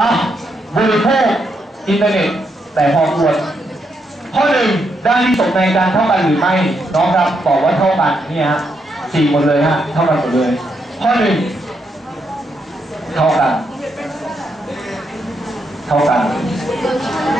อะบริโภคอินเทอร์เน็ตแต่พอควรข้อหนึ่งด้านที่สมในการเท่ากันหรือไม่น้องครับบอกว่าเท่ากันเนี่ยฮะสี่หมดเลยฮะเท่ากันหมดเลย ข้อหนึ่งเท่ากัน เท่ากัน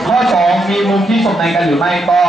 ข้อสองมีมุมที่สมในกันหรือไม่ก็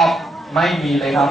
ไม่มีเลยครับ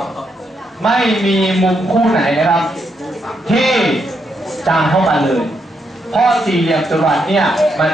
ไม่มีมุมคู่ไหนนะครับ ที่จางเท่ากันเลยเพราะสี่เหลี่ยมจัตุรัสเนี่ยมัน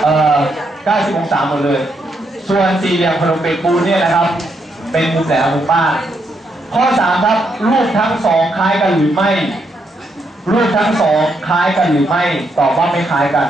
เอ่อ90องศาหมดเลย ส่วนสี่เหลี่ยมขนมเปียกปูนเนี่ยนะครับ เป็นมุมแหลมมุมป้านข้อสามครับรูปทั้งสองคล้ายกันหรือไม่ รูปทั้งสองคล้ายกันหรือไม่ตอบว่าไม่คล้ายกัน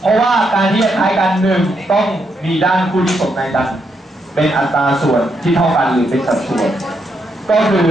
เพราะว่าการที่จะคล้ายกันหนึ่งต้องมีด้านคู่ที่สมในกัน เป็นอัตราส่วนที่เท่ากันหรือเป็นสัดส่วน ก็คือ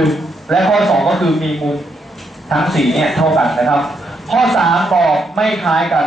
และข้อสองก็คือมีมุมทั้งสี่เนี่ยเท่ากันนะครับ ข้อสามตอบไม่คล้ายกัน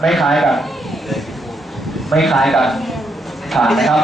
ไม่คล้ายกัน ไม่คล้ายกันผ่านนะครับ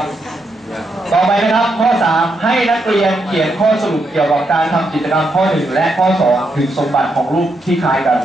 ต่อไปนะครับข้อ 3 ให้นักเรียนเขียนข้อสรุปเกี่ยวกับการทำกิจกรรมข้อ 1 และข้อ 2 ถึงสมบัติของรูปที่คล้ายกัน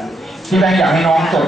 ที่แบงค์อยากให้น้องจด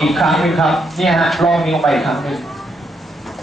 อีกครั้งหนึ่งครับ เนี่ยฮะลองนิ้วไปอีกครั้งหนึ่ง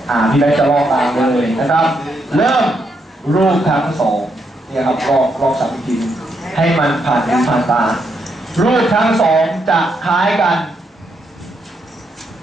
อ่าพี่แบงค์จะลองตามเลยนะครับ เริ่มรูปทั้งสองเนี่ยครับลองลองสับอีกทีให้มันผ่านหูผ่านตารูปทั้งสองจะคล้ายกัน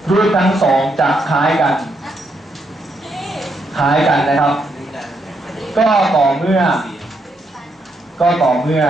รูปทั้งสองจะคล้ายกันคล้ายกันนะครับ ก็ต่อเมื่อ ก็ต่อเมื่อ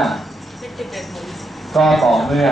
ก็ต่อเมื่อ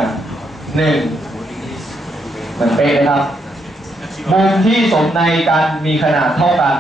หนึ่งเหมือนเป๊ะนะครับมุมที่สมในกันมีขนาดเท่ากัน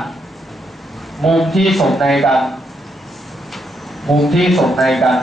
มุมที่สมในกัน มุมที่สมในกัน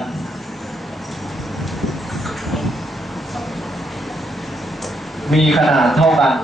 มีขนาดเท่ากัน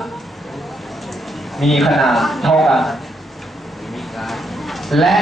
มีขนาดเท่ากัน และ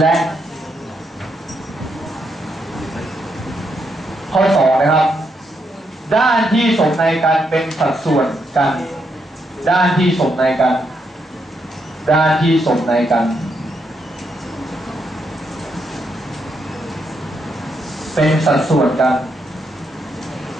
และ ข้อสองนะครับ ด้านที่สมในกันเป็นสัดส่วนกัน ด้านที่สมในกัน ด้านที่สมในกัน เป็นสัดส่วนกัน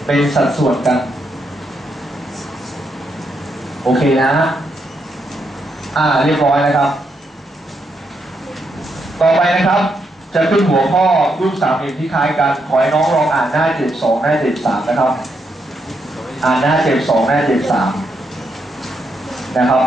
เป็นสัดส่วนกัน โอเคนะ อ่า เรียบร้อยนะครับ ต่อไปนะครับ จะขึ้นหัวข้อรูปสามเหลี่ยมที่คล้ายกัน ขอให้น้องลองอ่านหน้าเจ็ดสองหน้าเจ็ดสามนะครับ อ่านหน้าเจ็ดสองหน้าเจ็ดสามนะครับ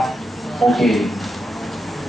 โอเค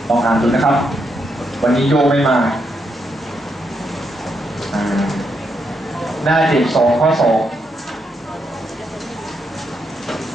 ลองอ่านดูนะครับ วันนี้โยไม่มา หน้าเจ็ดสองข้อสอง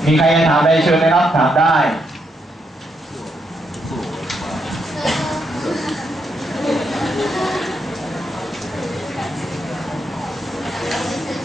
มีใครจะถามอะไรเชิญนะครับถามได้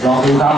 ลองดูครับ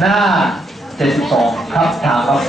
หน้า 72 ครับถามครับ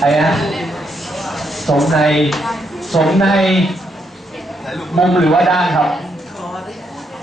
ไอ้นะสมในสมในมุมหรือว่าด้านครับ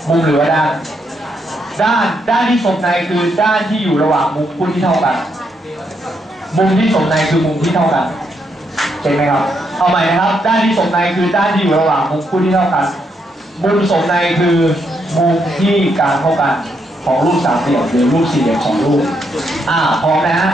มุมหรือว่าด้าน ด้านด้านที่สมในคือด้านที่อยู่ระหว่างมุมคู่ที่เท่ากัน มุมที่สมในคือมุมที่เท่ากันเห็นไหมครับ เอาใหม่นะครับ ด้านที่สมในคือด้านที่อยู่ระหว่างมุมคู่ที่เท่ากัน มุมสมในคือมุมที่การเท่ากันของรูปสามเหลี่ยมหรือรูปสี่เหลี่ยมของรูป อ่าพร้อมนะฮะ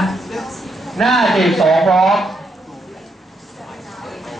หน้าเจ็ดสองพร้อม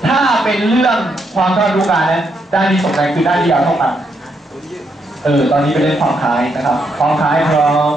ถ้าเป็นเรื่องความเท่ารู้การนะด้านที่สมในคือด้านที่ยาวเท่ากัน เออ ตอนนี้เป็นเรื่องความคล้ายนะครับความคล้ายพร้อม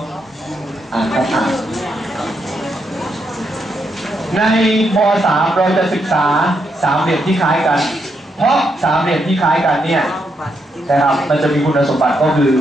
อ่านครับอ่านในม .3 เราจะศึกษาสามเหลี่ยมที่คล้ายกัน เพราะสามเหลี่ยมที่คล้ายกันเนี่ยนะครับ มันจะมีคุณสมบัติก็คือ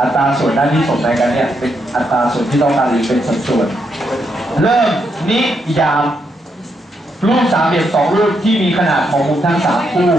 อัตราส่วนด้านที่สมในกันเนี่ยเป็นอัตราส่วนที่ต้องการหรือเป็นสัดส่วน เริ่มนิยามรูปสามเหลี่ยมสองรูปที่มีขนาดของมุมทั้งสามคู่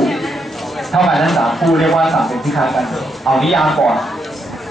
เท่ากันทั้งสามคู่เรียกว่าสามเหลี่ยมที่คล้ายกัน เอานิยามก่อน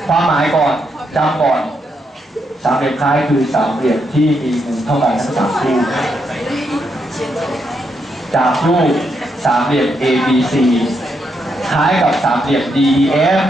ความหมายก่อนจำก่อนสามเหลี่ยมคล้ายคือสามเหลี่ยมที่มีมุมเท่ากันทั้งสามคู่จากรูปสามเหลี่ยม A B C คล้ายกับสามเหลี่ยม D E F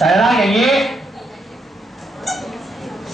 สัญลักษณ์อย่างนี้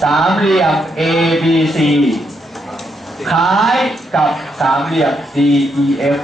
สามเหลี่ยม A B C คล้ายกับสามเหลี่ยม DEF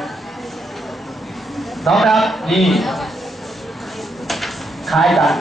น้องครับนี่คล้ายกัน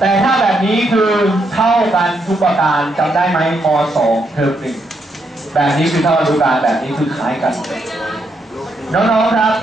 แต่ถ้าแบบนี้คือเท่ากันทุกประการจำได้ไหมมสองเทอมหนึ่งแบบนี้คือเท่ากันทุกปการแบบนี้คือคล้ายกัน น้องๆครับ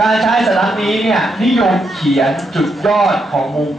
การใช้สัญลักษณ์นี้เนี่ยนิยมเขียนจุดยอดของมุม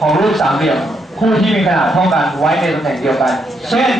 ของรูปสามเหลี่ยมคู่ที่มีขนาดเท่ากันไว้ในตำแหน่งเดียวกัน เช่น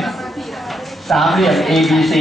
สามเหลี่ยม ABC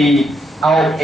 เอา A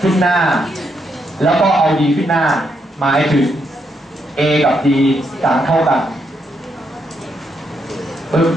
ขึ้นหน้า แล้วก็เอา D ขึ้นหน้าหมายถึง A กับ D ต่างเท่ากันปึ๊บ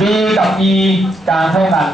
B กับ E ต่างเท่ากัน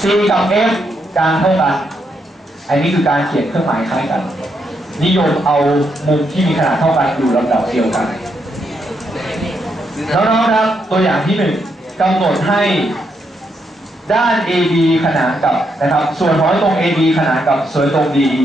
C กับ F ต่างเท่ากัน อันนี้คือการเขียนเครื่องหมายคล้ายกัน นิยมเอามุมที่มีขนาดเท่ากันอยู่ลำดับเดียวกันน้องๆครับตัวอย่างที่หนึ่ง กำหนดให้ด้าน AB ขนานกับนะครับ ส่วนของตรง AB ขนานกับส่วนตรง DE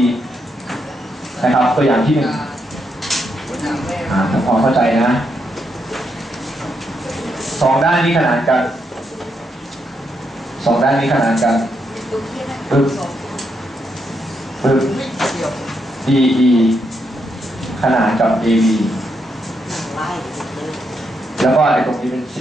นะครับ ตัวอย่างที่หนึ่งอ่าทำความเข้าใจนะสองด้านนี้ขนานกันสองด้านนี้ขนานกันปึ๊บปึ๊บ DE ขนานกับ AB แล้วก็ไอ้ตรงนี้เป็น C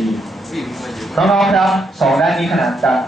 น้องๆครับสองด้านนี้ขนานกัน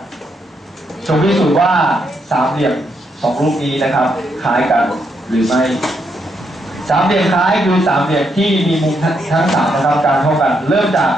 จงพิสูจน์ว่าสามเหลี่ยมสองรูปนี้นะครับ คล้ายกันหรือไม่สามเหลี่ยมคล้ายคือสามเหลี่ยมที่มีมุมทั้งทั้งสามนะครับ การเท่ากัน เริ่มจาก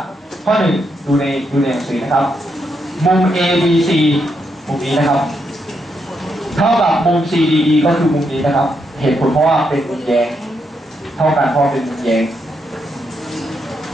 ข้อหนึ่งดูในดูในหนังสือนะครับ มุม A B C มุมนี้นะครับ เท่ากับมุม C D E ก็คือมุมนี้นะครับ เหตุผลเพราะว่าเป็นมุมแยง เท่ากันเพราะเป็นมุมแยง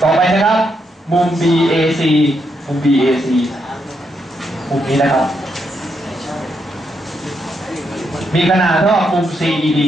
ต่อไปนะครับ มุม BAC มุม BAC มุมนี้นะครับ มีขนาดเท่ากับมุม CED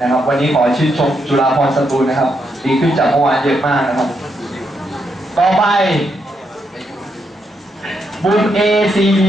นะครับ วันนี้ขอชื่นชมจุฬาภรณ์สตูลนะครับ ดีขึ้นจากเมื่อวานเยอะมากนะครับ ต่อไป มุม ACB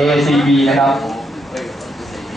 ACB นะครับ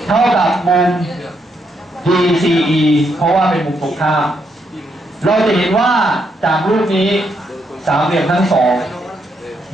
เท่ากับมุม DCE เพราะว่าเป็นมุมตรงข้าม เราจะเห็นว่าจากรูปนี้ สามเหลี่ยมทั้งสอง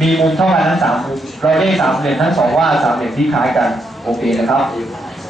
มีมุมเท่ากันทั้งสามมุมเราเรียกสามเหลี่ยมทั้งสองว่าสามเหลี่ยมที่คล้ายกันโอเคนะครับ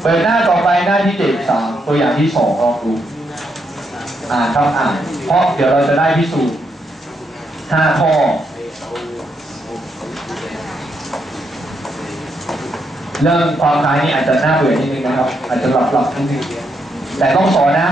เปิดหน้าต่อไปหน้าที่เจ็ดสามตัวอย่างที่สองลองดูอ่านครับอ่านเพราะเดี๋ยวเราจะได้พิสูจน์ห้าข้อเรื่องความคล้ายนี่อาจจะน่าเบื่อนิดนึงนะครับ อาจจะหลับหลับนิดนึงแต่ต้องสอนนะ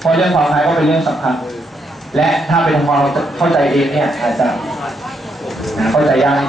เพราะเรื่องความคล้ายก็เป็นเรื่องสำคัญ และถ้าเป็นความเราเข้าใจเองเนี่ยอาจจะเข้าใจยาก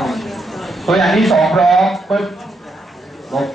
ตัวอย่างที่สองพร้อมปึ๊บลบ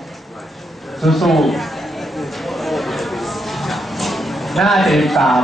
สู้ๆหน้าเจ็ดสาม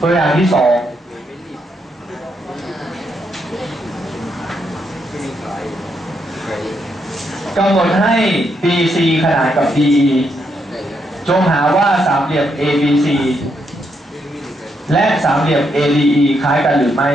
ตัวอย่างที่สองกำหนดให้ BC ขนานกับ DE จงหาว่าสามเหลี่ยม ABC และสามเหลี่ยม ADE คล้ายกันหรือไม่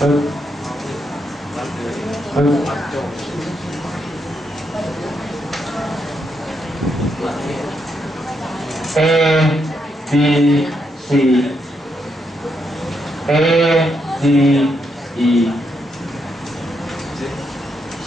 ปึ๊บปึ๊บ A B C A D E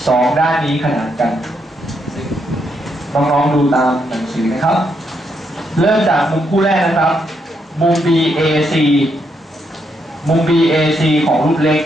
สองด้านนี้ขนานกัน น้องๆดูตามหนังสือนะครับ เริ่มจากมุมคู่แรกนะครับ มุม BAC มุม BAC ของรูปเล็ก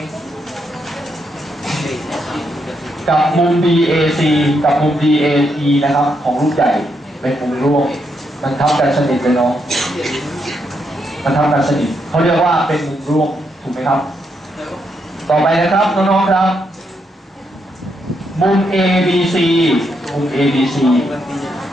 กับมุม BAC กับมุม BAE นะครับ ของรูปใหญ่เป็นมุมร่วมมันทับกันสนิทเลยเนาะมันทับกันสนิทเขาเรียกว่าเป็นมุมร่วมถูกไหมครับ ต่อไปนะครับน้องๆครับ มุม ABC มุม ABC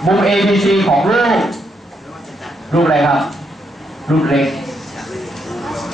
มุม ABC ของรูป รูปอะไรครับ รูปเล็ก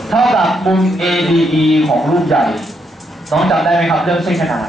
เท่ากับมุม ADE ของรูปใหญ่ น้องจำได้ไหมครับเรื่องเส้นขนาด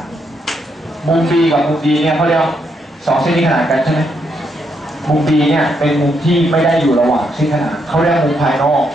มุม B กับมุม D เนี่ยเขาเรียกสองเส้นนี้ขนาดกันใช่ไหมมุม B เนี่ยเป็นมุมที่ไม่ได้อยู่ระหว่างเส้นขนาดเขาเรียกมุมภายนอก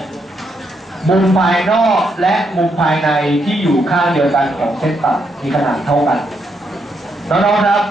มุมภายนอกและมุมภายในที่อยู่ข้างเดียวกันของเส้นตัดมีขนาดเท่ากัน น้องๆครับ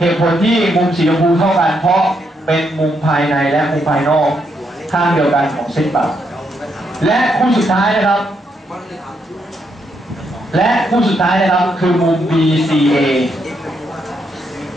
เหตุผลที่มุมสีชมพูเท่ากันเพราะเป็นมุมภายในและมุมภายนอกข้างเดียวกันของเส้นตัดและคู่สุดท้ายนะครับ และคู่สุดท้ายนะครับคือมุม BCA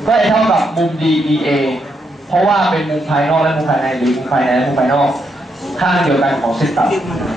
ก็จะเท่ากับมุม DEA เพราะว่าเป็นมุมภายนอกและมุมภายในหรือมุมภายในและมุมภายนอก ข้างเดียวกันของเส้นตัด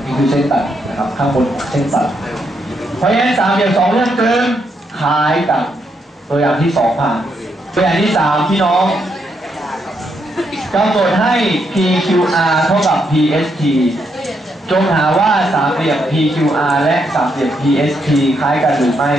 นี่คือเส้นตัดนะครับข้างบนของเส้นตัดเพราะฉะนั้นสามเหลี่ยมสองเรื่องเกินคล้ายกับตัวอย่างที่สองผ่าน ตัวอย่างที่สามพี่น้องกำหนดให้ PQR เท่ากับ PST จงหาว่าสามเหลี่ยม PQR และสามเหลี่ยม PST คล้ายกันหรือไม่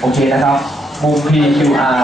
โอเคนะครับ มุม PQR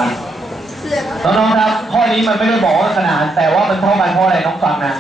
น้องๆครับ ข้อนี้มันไม่ได้บอกว่าขนานแต่ว่ามันเท่ากันเพราะอะไรน้องฟังนะ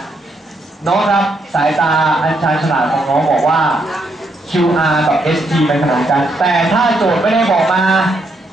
น้องครับสายตาอันชาญฉลาดของน้องบอกว่า QR กับ ST เป็นขนานกัน แต่ถ้าโจทย์ไม่ได้บอกมา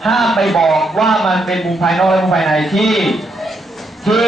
ห้ามไปบอกว่ามันเป็นมุมภายนอกและมุมภายในที่ที่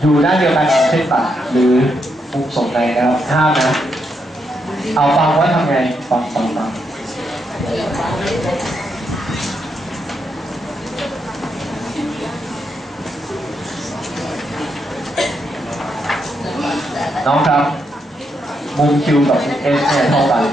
อยู่ด้านเดียวกันกับเส้นตัดหรือมุมส่งในนะครับห้ามนะ เอาฟังว่าทำไงฟังฟังฟังน้องครับ มุม Q กับมุม S เนี่ยเท่ากัน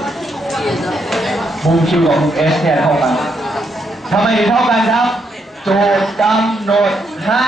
มุม Q กับมุม S เนี่ยเท่ากัน ทำไมถึงเท่ากันครับ โจทย์กำหนดให้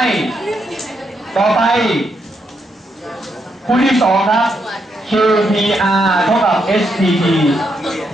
ต่อไปคู่ที่สองครับ QPR เท่ากับ SPT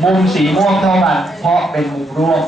มุมสีม่วงเท่ากัน เพราะเป็นมุมร่วม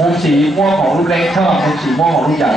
มุมสีม่วงของลูกเล็กเท่ากับมุมสีม่วงของลูกใหญ่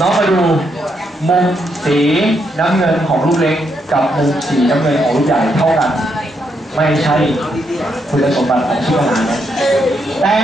น้องมาดูมุมสีน้ำเงินของลูกเล็ก กับมุมสีน้ำเงินของลูกใหญ่เท่ากัน ไม่ใช่คุณสมบัติของชื่ออานะแต่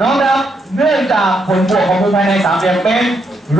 น้องครับเนื่องจากผลบวกของมุมภายในสามเหลี่ยมเป็น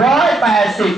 ร้อยแปดสิบ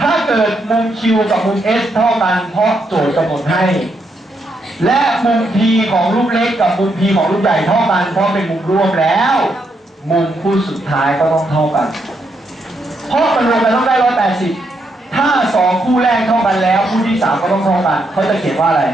ถ้าเกิดมุม Q กับมุม S เท่ากันเพราะโจทย์กำหนดให้ และมุม P ของลูกเล็กกับมุม P ของลูกใหญ่เท่ากันเพราะเป็นมุมร่วมแล้ว มุมคู่สุดท้ายก็ต้องเท่ากันเพราะมันรวมกันต้องได้ร้อยแปดสิบถ้าสองคู่แรกเท่ากันแล้ว คู่ที่สามก็ต้องเท่ากันเขาจะเขียนว่าอะไร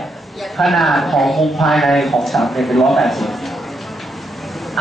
ขนาดของมุมภายในของสามเหลี่ยมเป็นร้อยแปดสิบ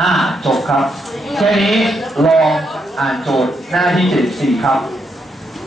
อ่าจบครับ แค่นี้ลองอ่านโจทย์หน้าที่เจ็ดสี่ครับ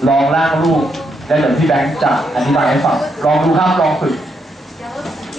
ลองร่างรูปและเดี๋ยวพี่แบงค์จะอธิบายให้ฟัง ลองดูครับลองฝึก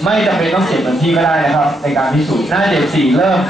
ไม่จำเป็นต้องเขียเหมือนพี่ก็ได้นะครับ ในการพิสูจน์หน้าเจ็ดสี่เริ่ม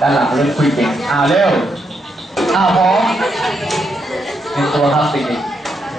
ด้านหลังเริ่มคุยเก่งอ่าเร็วอ้าวพร้อมเป็นตัวครับเด็ก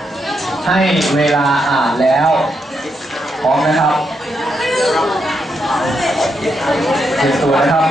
ๆให้เวลาอ่านแล้ว พร้อมนะครับเป็นตัวนะครับ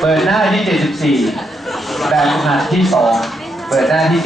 เปิดหน้าที่ 74แบบหัดที่ 2 เปิดหน้าที่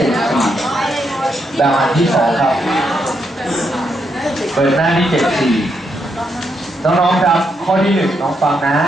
74แบบหัดที่ 2 ครับ เปิดหน้าที่ 74 น้องๆครับ ข้อที่ 1 น้องฟังนะ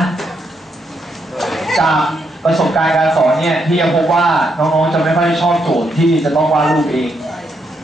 จากประสบการณ์การสอนเนี่ยที่ยังพบว่าน้องๆจะไม่ค่อยชอบโจทย์ที่จะต้องวาดรูปเอง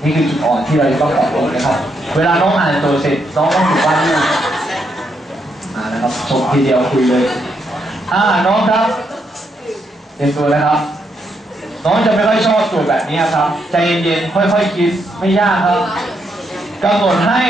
นี่คือจุดอ่อนที่เราจะต้องปรับปรุงนะครับ เวลาน้องอ่านโจทย์เสร็จน้องต้องฝึกวาดรูปอ่านะครับชมทีเดียวคุยเลยอ่าน้องครับเตรียมตัวนะครับ น้องจะไม่ค่อยชอบโจทย์แบบนี้ครับ ใจเย็นๆค่อยๆคิดไม่ยากครับกำหนดให้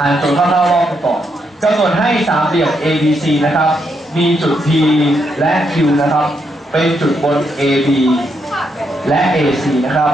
อ่านโจทย์คร่าๆรอบก่อนกำหนดให้สามเหลี่ยม ABC นะครับ มีจุด P และ Q นะครับ เป็นจุดบน AB และ AC นะครับ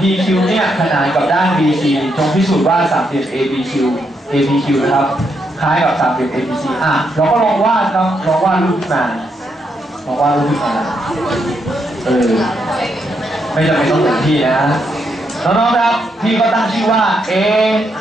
PQ เนี่ยขนานกับด้าน BC จงพิสูจน์ว่าสามเหลี่ยม ABQ ABQ นะครับคล้ายกับสามเหลี่ยม ABC อะเราก็ลองวาดครับลองวาดรูปขึ้นมาลองวาดรูปขึ้นมาเออไม่จำเป็นต้องเหมือนพี่นะน้องๆครับพี่ก็ตั้งชื่อว่า A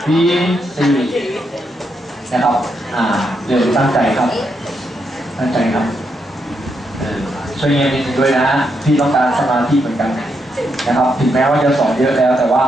B C นะครับอ่าเดี๋ยวตั้งใจครับ ตั้งใจครับเออช่วยเงียบนิดนึงด้วยนะพี่ต้องการสมาธิเหมือนกัน นะครับถึงแม้ว่าจะสอนเยอะแล้ว แต่ว่า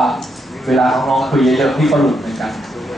เวลาน้องๆคุยเยอะๆพี่ก็หลุดเหมือนกัน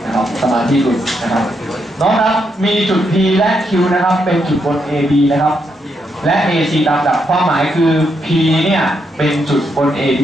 นะครับสมาธิหลุดนะครับน้องครับมีจุด P และ Q นะครับ เป็นจุดบน AB นะครับ และ AC ตามดับความหมายคือ P เนี่ยเป็นจุดบน AB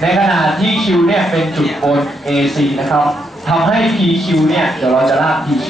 ในขณะที่ Q เนี่ยเป็นจุดบน AC นะครับทำให้ PQ เนี่ยเดี๋ยวเราจะลาก PQ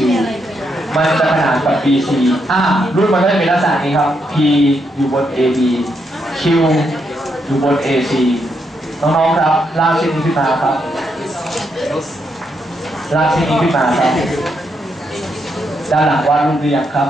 มันจะขนานกับ BC อ่ารุ่นมันก็จะเป็นลักษณะนี้ครับ P อยู่บน AB Q อยู่บน AC น้องๆครับลากเส้นนี้ขึ้นมาครับลากเส้นนี้ขึ้นมาครับด้านหลังวาดรูปเรียงครับ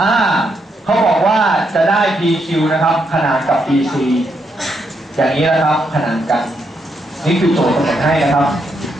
อ่าเขาบอกว่าจะได้ PQ นะครับ ขนานกับ BC อย่างนี้นะครับขนานกัน นี่คือโจทย์กำหนดให้นะครับ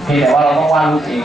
เพียงแต่ว่าเราต้องวาดรูปเอง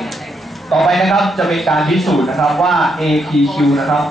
ต่อไปนะครับจะเป็นการพิสูจน์นะครับว่า APQ นะครับ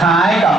คล้ายกับ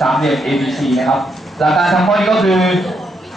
สามเหลี่ยม ABC นะครับหลักการทำข้อนี้ก็คือ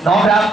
น้องครับ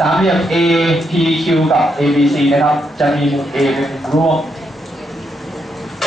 สามเหลี่ยม APQ กับ ABC นะครับ จะมีมุม A เป็นมุมร่วม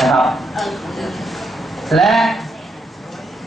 นะครับ และ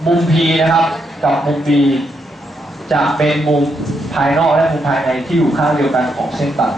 มุม P นะครับ กับมุม B จะเป็นมุมภายนอกและมุมภายในที่อยู่ข้างเดียวกันของเส้นตัด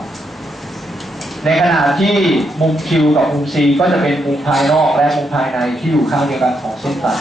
ในขณะที่มุม Q กับมุม C ก็จะเป็นมุมภายนอกและมุมภายในที่อยู่ข้างเดียวกันของเส้นตัด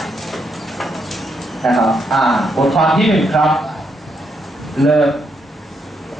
นะครับ อ่า บทความที่หนึ่งครับเริ่ม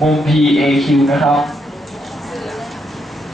มุม PAQ นะครับ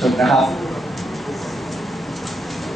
จุดนะครับ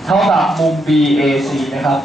เท่ากับมุม BAC นะครับ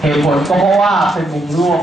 เหตุผลก็เพราะว่าเป็นมุมร่วม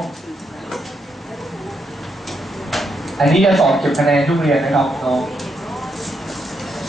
อันนี้จะสอบเก็บคะแนนทุกเรียนนะครับน้อง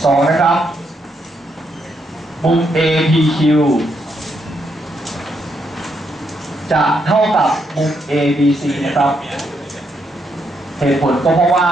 สองนะครับ มุม APQ จะเท่ากับมุม ABC นะครับ เหตุผลก็เพราะว่า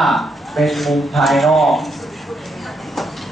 เป็นมุมภายนอก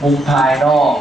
มุมภายนอก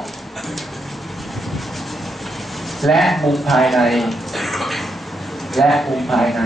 และมุมภายใน และมุมภายใน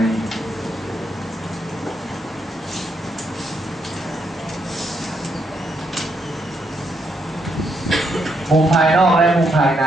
มุมภายนอกและมุมภายใน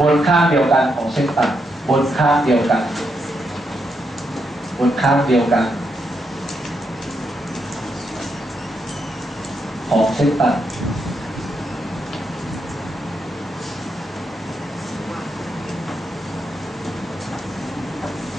บนข้างเดียวกันของเส้นตัด บนข้างเดียวกัน บนข้างเดียวกัน ของเส้นตัด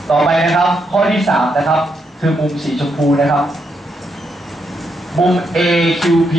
ต่อไปนะครับข้อที่สามนะครับ คือมุมสีชมพูนะครับ มุม AQP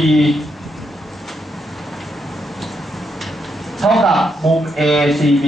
เท่ากับมุม ACB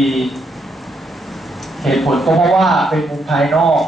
เหตุผลก็เพราะว่าเป็นมุมภายนอก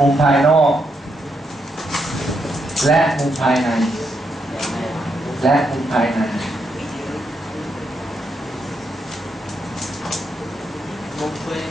มุมภายนอก และมุมภายใน และมุมภายใน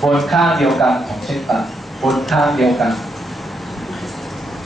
บนข้างเดียวกันของเส้นตัดบนข้างเดียวกัน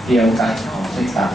เดียวกันของเส้นตัด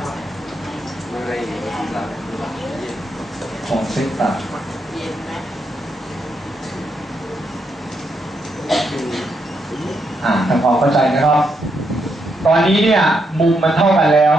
ของเส้นตัด อ่าทำความเข้าใจนะครับ ตอนนี้เนี่ยมุมมันเท่ากันแล้ว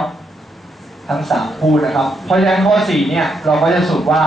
ทั้งสามคู่นะครับ เพราะฉะนั้นข้อสี่เนี่ยเราก็จะสรุปว่า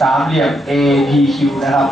สามเหลี่ยม APQ นะครับ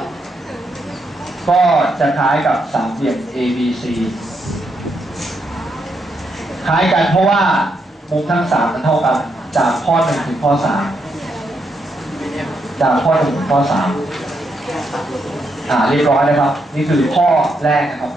ก็จะคล้ายกับสามเหลี่ยม ABC คล้ายกันเพราะว่ามุมทั้งสามมันเท่ากัน จากข้อหนึ่งถึงข้อสามจากข้อหนึ่งถึงข้อสามอ่าเรียบร้อยนะครับ นี่คือข้อแรกนะครับ